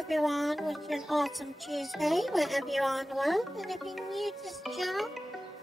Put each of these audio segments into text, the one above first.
everyone, you an awesome Tuesday wherever you are in the world. And if you're new to this channel,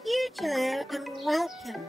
huge hello and welcome.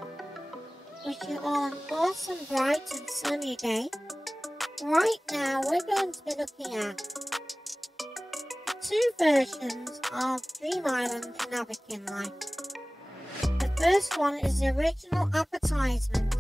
Wish you all an awesome, bright and sunny day. Right now, we're going to be looking at two versions of Dream Island in Avakin Life. The first one is the original advertisement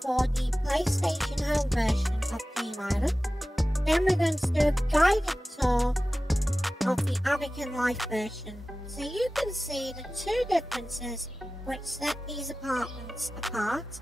for the PlayStation Home version of Dream Island. Then we're going to do a guided tour of the Avakin Life version. So you can see the two differences which set these apartments apart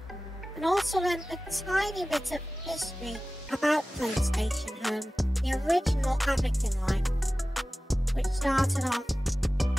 and also learn a tiny bit of history about PlayStation Home, the original Avakin Life, which started off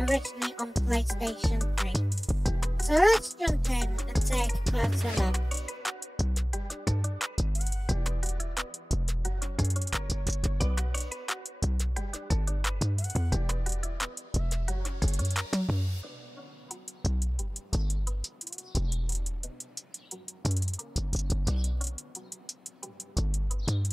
originally on PlayStation 3. So let's jump in and take a closer look.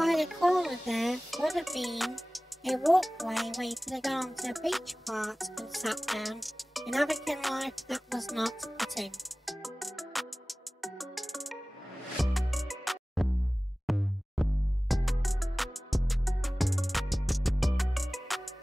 By the corner there would have been a walkway where you could have gone to a beach part and sat down. In Avakin life, that was not the starting.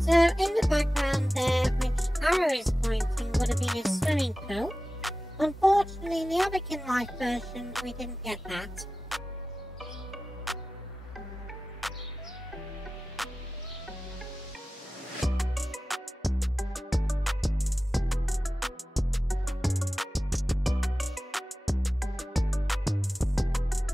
So in the background there, which arrow is pointing, would have been a swimming pool. Unfortunately, in the Avakin Life version, we didn't get that.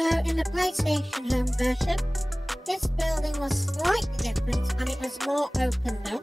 So in the PlayStation Home version, this building was slightly different and it was more open though.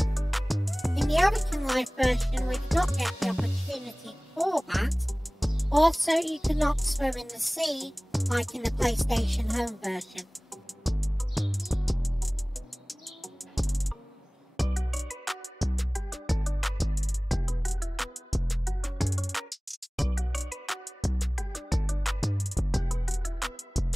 In the Avakin Life version, we did not get the opportunity for that. Also, you cannot swim in the sea like in the PlayStation Home version.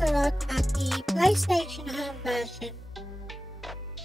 A look at the PlayStation Home version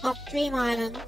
of Dream Island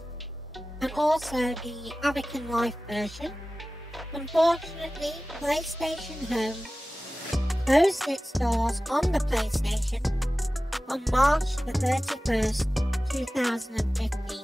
and also the Avakin Life version. Unfortunately, PlayStation Home closed its doors on the PlayStation on March the 31st, 2015.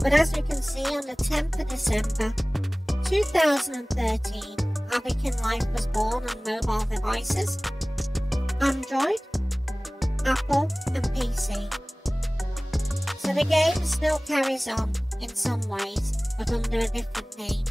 But as we can see on the 10th of December 2013, Avakin Life was born on mobile devices Android, Apple and PC. So the game still carries on in some ways, but under a different name.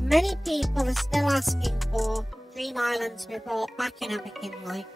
Many people are still asking for Dream Island to be brought back in Avakin Life.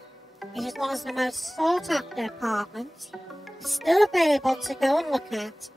It is one of the most sought after apartments. Still available to go and look at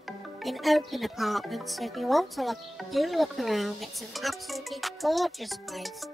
in open apartments, so if you want to look, do look around. It's an absolutely gorgeous place.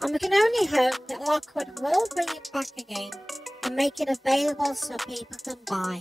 And we can only hope that Lockwood will bring it back again and make it available so people can buy.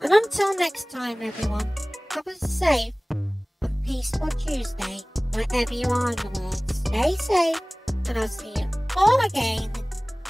And until next time, everyone, have a safe and peaceful Tuesday wherever you are in the world. Stay safe, and I'll see you all again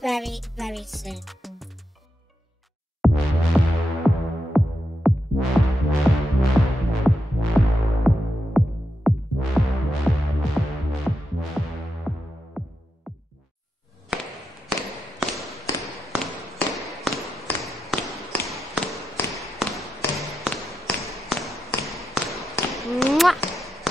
very, very soon.